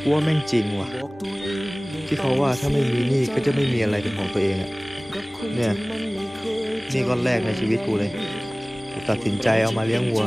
กูว่าแม่งจริงว่ะ ที่เขาว่าถ้าไม่มีหนี้ก็จะไม่มีอะไรเป็นของตัวเองอะเนี่ยนี่ก้อนแรกในชีวิตกูเลย กูตัดสินใจเอามาเลี้ยงวัว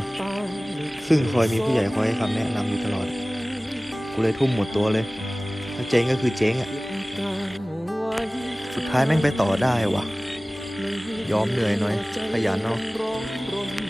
ซึ่งคอยมีผู้ใหญ่คอยให้คำแนะนำอยู่ตลอด กูเลยทุ่มหมดตัวเลย ถ้าเจ๊งก็คือเจ๊งอะสุดท้ายแม่งไปต่อได้ว่ะ ยอมเหนื่อยหน่อยขยันเนาะ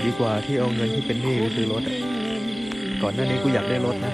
ดีกว่าที่เอาเงินที่เป็นหนี้ไปซื้อรถอะก่อนหน้านี้กูอยากได้รถนะ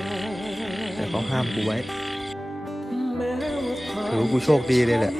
แต่เขาห้ามกูไว้ถือว่ากูโชคดีเลยแหละ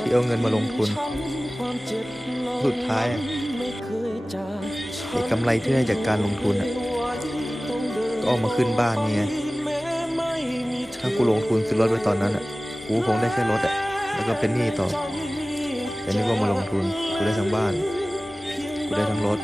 ที่เอาเงินมาลงทุน สุดท้ายอะไอ้กำไรที่ได้จากการลงทุนอะก็เอามาขึ้นบ้านนี่ไงถ้ากูลงทุนซื้อรถไปตอนนั้นอะกูคงได้แค่รถอะแล้วก็เป็นหนี้ต่อ แต่นี่ว่ามาลงทุน กูได้ทั้งบ้าน กูได้ทั้งรถ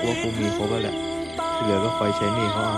กูว่ากูมีครบแล้วแหละที่เหลือก็คอยใช้หนี้เขาเอา